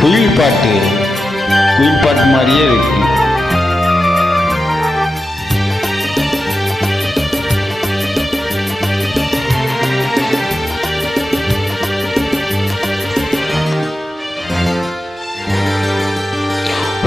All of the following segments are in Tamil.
குயில் பாட்டு குயில் பாட்டு மாதிரியே இருக்கு.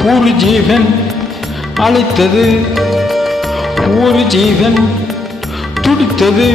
ஒரு ஜீவன் அழைத்தது. ஒரு ஜீவன் துடித்தது.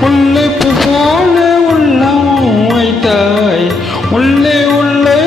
உள்ளே போல உள்ளம் வைத்தாய் உள்ளே உள்ளே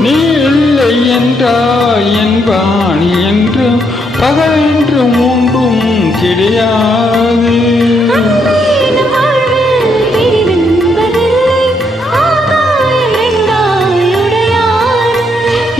நீ இல்லை என்றாய் என்பாணி என்று பகல் என்று மூன்றும் கிடையாது.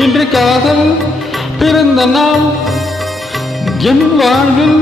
இன்று காதல் பிறந்த நாள் என் வாழ்வில்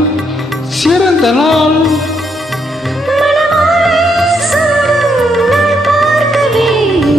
சிறந்த நாள்.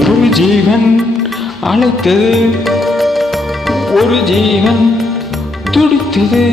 ஒரு ஜீவன் அழைத்தது ஒரு ஜீவன் துடித்தது.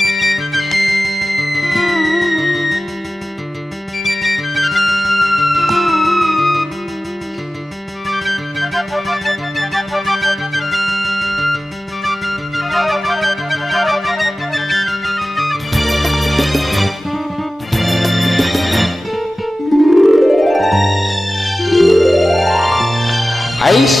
ஐஸ்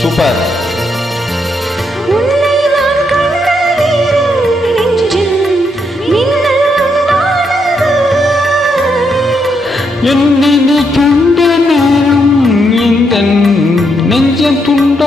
சூப்பர் என்னை நீ கண்ட நேரம் இந்த நெஞ்சம் துண்டானது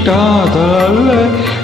என் காதல்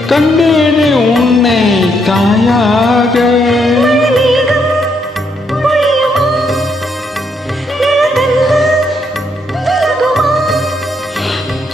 கண்டேனே உன்னை தாயாக. மழைமேகம்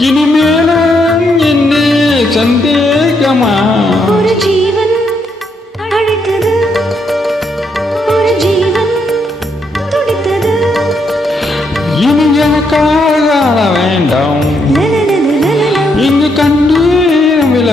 இனிமேலும் என்னே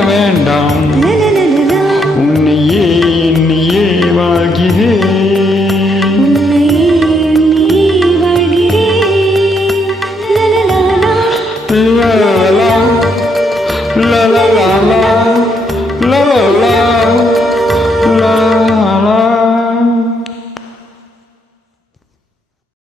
வேண்டாம்